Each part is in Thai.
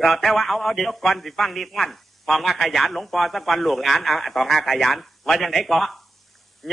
เอ่อแต่ว่าเอาเอาเดี๋ยวก่อนสิฟังนิทานทองอาขยานหลวงปอสักก่อนลูกหลานอะทองอาขยานว่าจังไหนก็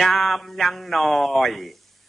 ยามยังหน้อย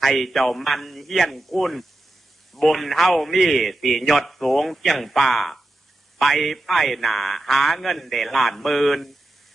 ให้เจ้ามันเฮี้ยนคุณบุญเฮามีสีหยดสูงเพียงฟ้าไปไพ่หนาหาเงินได้ล้านหมื่น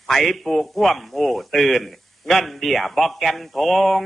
ไปปลูกพ่วมโอ้ตื่น เงินเดี่ยบอกแกนทง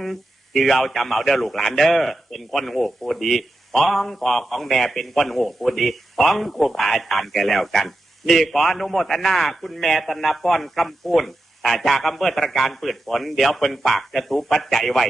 ที่เราจำเอาเด้อลูกหลานเด้อเป็นคนโง่พูดดี ฟ้องพ่อของแม่เป็นคนโง่พูดดีฟ้องครูบาอาจารย์แกแล้วกัน นี่ขออนุโมทนาคุณแม่ธนพรคำพูนอาจากอำเภอตรการปืดผล เดี๋ยวเป็นฝากจะถูปัจจัยไว้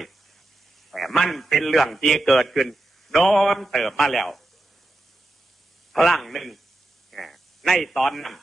แต่มันเป็นเรื่องที่เกิดขึ้นโดนเติบมาแล้วครั้งหนึ่งในตอนนั้น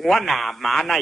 หัวหน้าหมาใน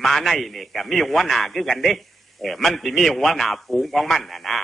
หมาในนี่ก็มีหัวหน้าคือกันเด้ เออมันสิมีหัวหน้าฝูงของมันนะนะ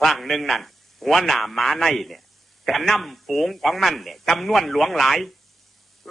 ครั้งหนึ่งนั่น หัวหน้าหมาในเนี่ยก็นำฝูงของมันเนี่ยจำนวนหลวงหลาย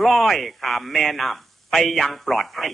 ร้อยขามแม่น้ำไปอยังปลอดภัย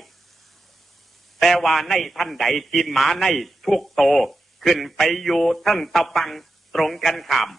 แต่ว่าในท่านใดที่หมาในทุกโตขึ้นไปอยู่ทั้งตะปังตรงกันข้าม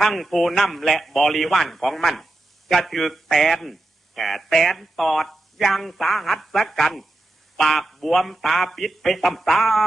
ทั้งผู้นำและบริวารของมันก็ถือแตนแต่แตนตอดอยังสาหัสสักกัน ปากบวมตาปิดไปตา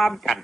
มๆกัน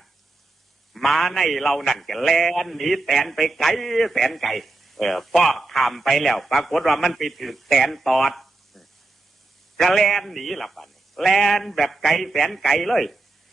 มาในเรานั่นก็แลนหนีแตนไปไกลแสนไกลเออฟอกคำไปแล้ว ปรากฏว่ามันไปถือแตนตอดก็แลนหนีละปันแลนแบบไกลแสนไกลเลย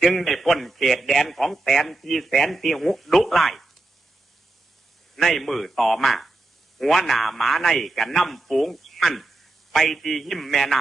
จึงได้พ้นเขตแดนของแสนที่แสนที่หุดุไล่ในมือต่อมา หัวหน้าหมาในกับน้ำฝูงมันไปที่หิมแม่น้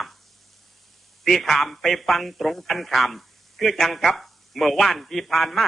ำที่ขามไปฟังตรงกันขามคือจังกับเมื่อว่านที่ผ่านมา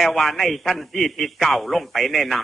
แต่ว่าในชั้นที่ที่เก่าลงไปในะน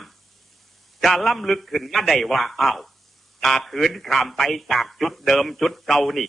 ำจะล้ำลึกขึ้นมาได้ว่าอ้าวตาขืนขามไปจากจุดเดิมจุดเก่านี่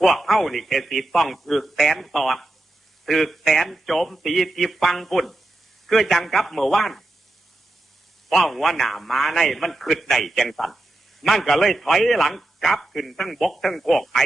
พวกเฮ้านี่แกสิต้องถือแตนตอดถือแตนโจมตีที่ฟังพุ่นคือจังกับเมื่อวานป้องว่าหนามาในมันขึ้นได้จังสันมันก็เลยถอยหลังกลับขึ้นทั้งบกทั้งโคกไป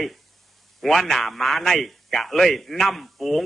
หัวหนามาในก็เลยนำฝูง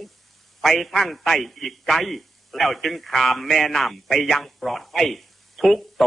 ไปทั้งใต้อีกไกล แล้วจึงขามแม่น้ำไปยังปลอดภัยทุกโต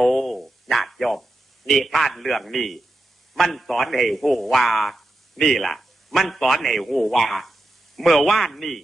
ญาติโยมนี่ท่านเรื่องนี้มันสอนให้หูว่า นี่ล่ะ มันสอนให้หูว่า เมื่อว่านนี่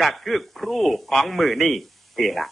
จะคือครูของมือนี่นี่ล่ะ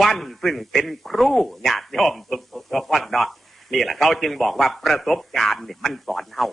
วันซึ่งเป็นครูญาติโยมทุกทุกคนเนาะนี่แหละเขาจึงบอกว่าประสบการณ์เนี่ยมันสอนเฮา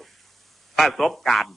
ประสบการณ์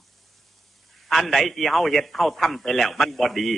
อันไหนที่เฮาเฮ็ดเฮาทำไปแล้ว มันบ่ดี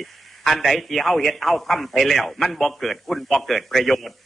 อันไหนที่เฮาเฮ็ดเฮาทำไปแล้ว มันบ่เกิดคุณบ่เกิดประโยชน์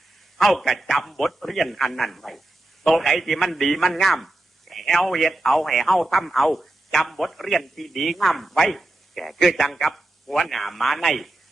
เฮาก็จำบทเรียนอันนั้นไว้ตัวไหนที่มันดีมันงามเฮาเฮ็ดเอาให้เฮาทำเอาจำบทเรียนที่ดีงามไว้แก่คือจังกับหัวหน้ามาใน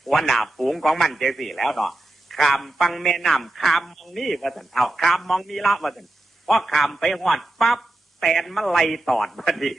หัวหน้าฝูงของมันเจสิแล้วเนาะขามฟังแม่น้ำขามมองนี่ว่าสันเอาขามมองนี่ละว่าสันพอขามไปหอดปั๊บแตนมาไล่ตอดบัดนี้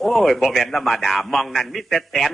โอ้ยบ่แม่นธรรมดามองนั่นมิแต่แตน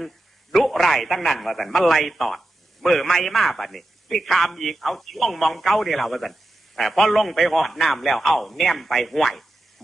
ดุไรทั้งนั้นว่าสันมาไล่ตอดมือไม่มาบัดนี้ที่ขามอีกเอาช่วงมองเก้านี่แหละว่าสันแต่พอลงไปหอดน้ำแล้ว เอาแนมไปห้วย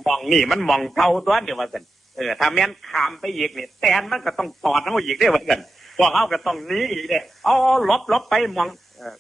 มองนี่มันมองเก้าตัวเดียวว่าสันเออถ้าแม่นขามไปอีกเนี่ยแตนมันก็ต้องตอดเอาอีกได้ว่าสันพวกเขาก็ต้องหนีอีกเด้เอาหลบลบไปมอง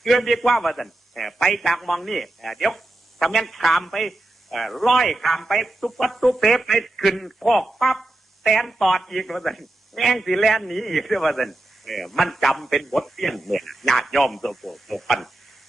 เอื้อนดีกว่าว่าสันไปจากมองนี่เดี๋ยวทำงั้นขามไปอ่อร้อยขามไปตุ๊บปัดตุ๊บเป๊ไปขึ้นพอกปั๊บแตนตอดอีกว่าสัน แม่งสิแล่นหนีอีกด้วยว่าสันเออมันจำเป็นบทเรียนเนี่ยญาติยอมตัวโปรตัวปัน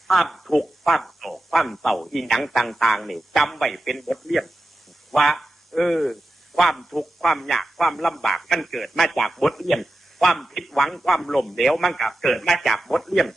ความถูกข์ความโศกความเศร้าอีหยังต่าง ๆ นี่จำไว้เป็นบทเรียนว่า เออ ความทุกข์ความยากความลำบากมันเกิดมาจากบทเรียน ความผิดหวังความล่มเหลวมันก็เกิดมาจากบทเรียน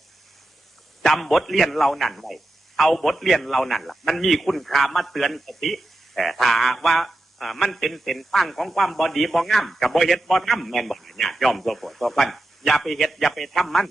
จำบทเรียนเรานั่นไว้เอาบทเรียนเรานั่นล่ะ มันมีคุณค่ามาเตือนสติแต่ถ้าหากว่า อ่อมันเป็นเส้นทางของความบอดีบองามกับบ่เฮ็ดบ่ทำแม่นบ่เนี่ยยอมตัวปวดตัวปันอย่าไปเฮ็ดอย่าไปทำมัน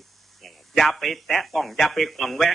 อย่าไปแตะต้องอย่าไปของแว่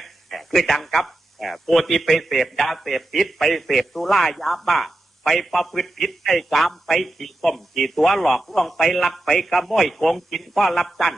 คือจังกับเอ่อผู้ที่ไปเสพยาเสพติดไปเสพสุรายาบ้า ไปประพฤติผิดไอ้กามไปขี่ต้มขี่ตัวหลอกลวงไปลักไปขโมยโกงกินพ่อรับจัน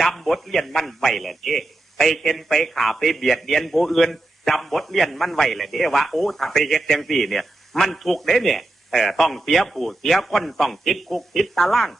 จำบทเรียนมันไว้เลยเด้ไปเช่นไปขาไปเบียดเบียนผู้อื่นจำบทเรียนมันไว้เลยเด้ว่าโอ้ถ้าไปเฮ็ดจังซี่เนี่ย มันถูกเด้เนี่ย เออต้องเสียผู้เสียคนต้องติดคุกติดตาราง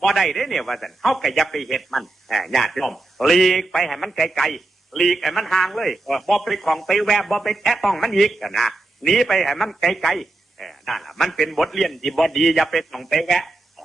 บ่ได้เด้เนี่ยว่าซั่นเฮาก็อย่าไปเฮ็ดมันเออญาติโยมหลีกไปให้มันไกลๆหลีกให้มันห่างเลยบ่ไปของไปแวะบ่ไปแตะต้องมันอีกนะหนีไปให้มันไกลๆเออนั่นแหละมันเป็นบทเรียนที่บอดีอย่าไปต้องไปแวะ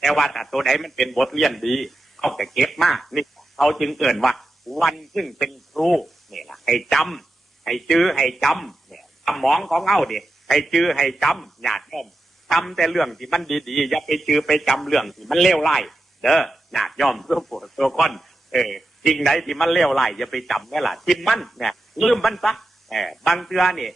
แต่ว่าแต่ตัวไหนมันเป็นบทเรียนดีเขาจะเก็บมากนี่เขาจึงเอ่นว่า วันซึ่งเป็นครูนี่แหละให้จำให้จื้อให้จำเนี่ยสมองของเอาดิให้จื้อให้จำญาติโยม จำแต่เรื่องที่มันดีๆอย่าไปจื้อไปจำเรื่องที่มันเลวร้ายเด้อญาติโยมตัวปวดตัวก้อนเออจริงไหนที่มันเลวร้ายอย่าไปจำแม่ล่ะทิมมันเนี่ยลืมมันซะเออบางเตือนี่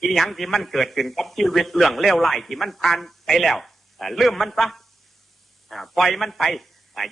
อีหยังที่มันเกิดขึ้นกับชีวิตเรื่องเลวร้ายที่มันผ่านไปแล้วเออลืมมันซะอ่าปล่อยมันไป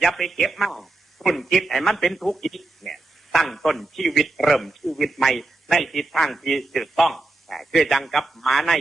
อย่าไปเก็บมากคุณจิตไอ้มันเป็นทุกข์อีกเนี่ยตั้งต้นชีวิตเริ่มชีวิตใหม่ในทิศทางที่ถูกต้องอ่าคือจังกับหมาใน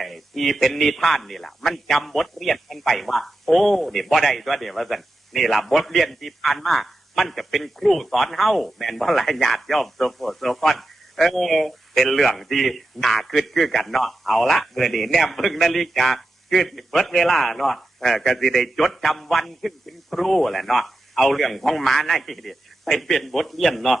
ที่เป็นนิทานนี่แหละมันจำบทเรียนกันไปว่า โอ้เนี่ยบ่ได้ตัวเดียวว่าสันนี่แหละบทเรียนที่ผ่านมามันจะเป็นครูสอนเฮาแมนบ่หลายญาติโยมโซโฟโซฟอนเออเป็นเรื่องที่น่าคิดคือกันเนาะเอาละเมื่อนี้แนมเบิ่งนาฬิกาคือสิเบิดเวลาเนาะเออก็สิได้จดจำวันขึ้นเป็นครูแหละเนาะเอาเรื่องของหมาในนี่ไปเป็นบทเรียนเนาะ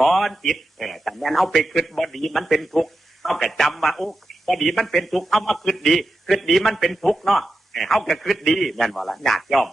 ก่อนจิตเออแต่แม่นเอาไปคิดบ่ดีมันเป็นทุกข์เอาก็จำว่าโอ้ บ่ดีมันเป็นทุกข์เอามาคืดดีคืดดีมันเป็นทุกข์เนาะเขาก็คืดดีนั่นบ่ล่ะยาดย่อม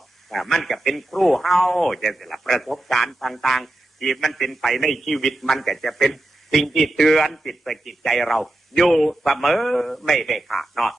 มันก็เป็นครูเฮาจังซี่ล่ะประสบการณ์ต่างๆ ที่มันเป็นไปในชีวิตมันก็จะเป็นสิ่งที่เตือนจิตใจเรา อยู่เสมอไม่ได้ขาดเนาะ